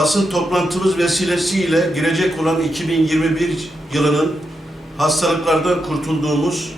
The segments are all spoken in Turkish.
Basın toplantımız vesilesiyle girecek olan 2021 yılının hastalıklardan kurtulduğumuz,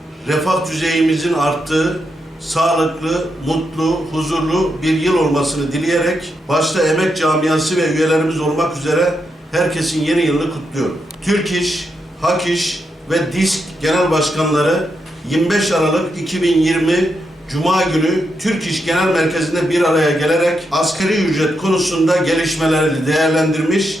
refah düzeyimizin arttığı, sağlıklı, mutlu, huzurlu bir yıl olmasını dileyerek başta emek camiası ve üyelerimiz olmak üzere herkesin yeni yılını kutluyorum. Türk İş, Hak İş ve DİSK Genel Başkanları 25 Aralık 2020 Cuma günü Türk İş Genel Merkezi'nde bir araya gelerek asgari ücret konusunda gelişmeleri değerlendirmiş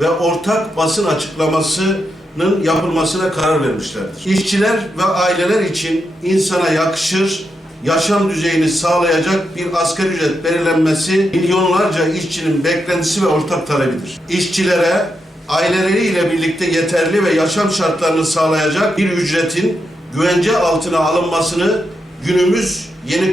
ve ortak basın açıklamasının yapılmasına karar vermişlerdir. İşçiler ve aileler için insana yakışır, yaşam düzeyini sağlayacak bir asgari ücret belirlenmesi milyonlarca işçinin beklentisi ve ortak talebidir. İşçilere aileleriyle birlikte yeterli ve yaşam şartlarını sağlayacak bir ücretin güvence altına alınmasını günümüz yeni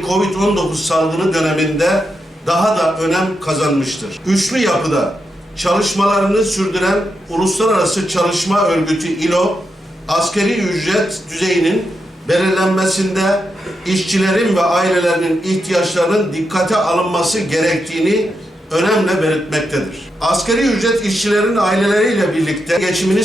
Covid-19 salgını döneminde daha da önem kazanmıştır. Üçlü yapıda çalışmalarını sürdüren Uluslararası Çalışma Örgütü ILO, askeri ücret düzeyinin belirlenmesinde işçilerin ve ailelerinin ihtiyaçlarının dikkate alınması gerektiğini önemli belirtmektedir. Asgari ücret işçilerin aileleriyle birlikte geçimini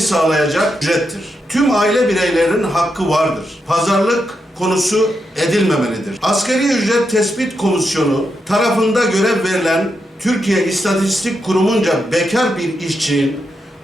sağlayacak ücrettir. Tüm aile bireylerinin hakkı vardır. Pazarlık konusu edilmemelidir. Asgari ücret tespit komisyonu tarafında görev verilen Türkiye İstatistik Kurumu'nca bekar bir işçinin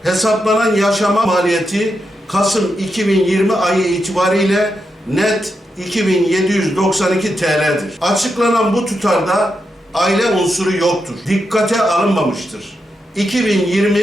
hesaplanan yaşama maliyeti Kasım 2020 ayı itibariyle net 2792 TL'dir. Açıklanan bu tutarda aile unsuru yoktur. Dikkate alınmamıştır. 2020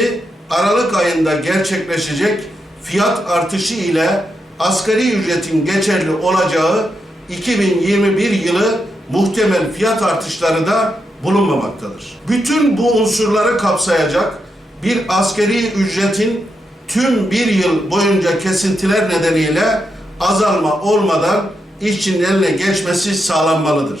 Aralık ayında gerçekleşecek fiyat artışı ile asgari ücretin geçerli olacağı 2021 yılı muhtemel fiyat artışları da bulunmamaktadır. Bütün bu unsurları kapsayacak bir asgari ücretin tüm bir yıl boyunca kesintiler nedeniyle azalma olmadan işçinin eline geçmesi sağlanmalıdır.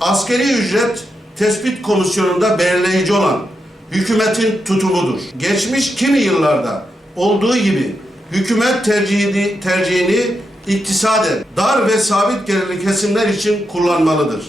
Asgari ücret tespit komisyonunda belirleyici olan hükümetin tutumudur. Geçmiş kimi yıllarda olduğu gibi hükümet tercihini, tercihini iktisaden dar ve sabit gelirli kesimler için kullanmalıdır.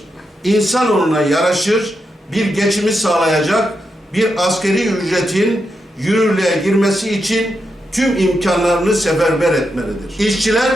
İnsanoğluna yaraşır bir geçimi sağlayacak bir askeri ücretin yürürlüğe girmesi için tüm imkanlarını seferber etmelidir. İşçiler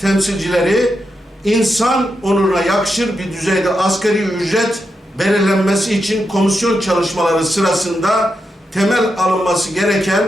temsilcileri insan onuruna yakışır bir düzeyde asgari ücret belirlenmesi için komisyon çalışmaları sırasında temel alınması gereken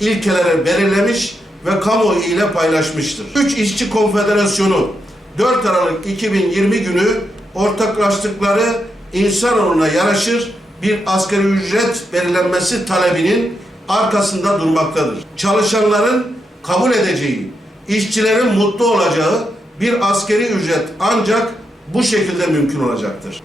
ilkeleri belirlemiş ve kamuoyu ile paylaşmıştır. Üç İşçi Konfederasyonu 4 Aralık 2020 günü ortaklaştıkları insanoğluna yaraşır bir asgari ücret belirlenmesi talebinin arkasında durmaktadır. Çalışanların kabul edeceği, işçilerin mutlu olacağı bir askeri ücret ancak bu şekilde mümkün olacaktır.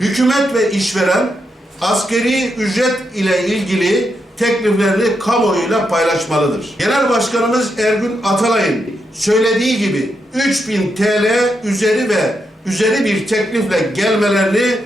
Hükümet ve işveren askeri ücret ile ilgili tekliflerini kamuoyuyla paylaşmalıdır. Genel Başkanımız Ergün Atalay'ın söylediği gibi 3000 TL üzeri ve üzeri bir teklifle gelmelerini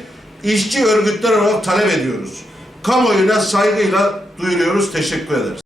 işçi örgütler olarak talep ediyoruz. Kamuoyuna saygıyla duyuruyoruz. Teşekkür ederiz.